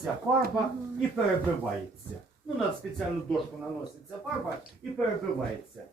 Ця фарба і перебивається. Ну, на спеціальну дошку наноситься фарба і перебивається.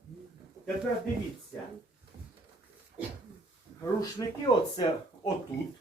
Тепер дивіться. Рушники оце отут,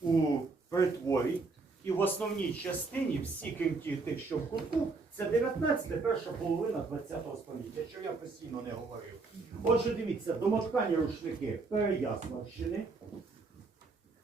у притворі. І в основній частині, всі крім тих, що в кутку, це 19 перша половина 20-го століття, що я постійно не говорив. Отже, дивіться, домоткані рушники Переяславщини.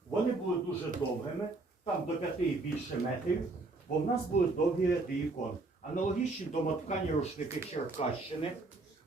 Вони були дуже довгими, там до 5 і більше метрів, бо в нас були довгі ряди ікон. Аналогічні домоткані рушники Черкащини,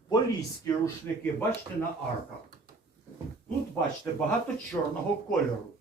поліські рушники, бачите, на арках. Тут, бачите, багато чорного кольору.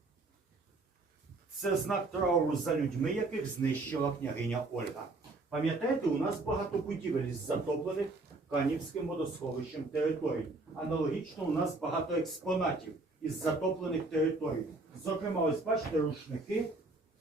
Це знак трауру за людьми, яких знищила княгиня Ольга. Пам'ятаєте, у нас багато будівель затоплених Канівським водосховищем територій. Аналогічно, у нас багато експонатів із затоплених територій. Зокрема, ось бачите рушники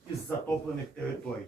із затоплених територій.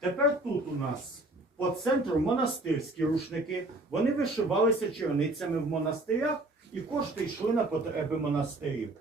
Тепер тут у нас по центру монастирські рушники. Вони вишивалися черницями в монастирях і кошти йшли на потреби монастирів.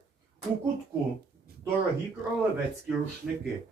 У кутку дорогі королевецькі рушники.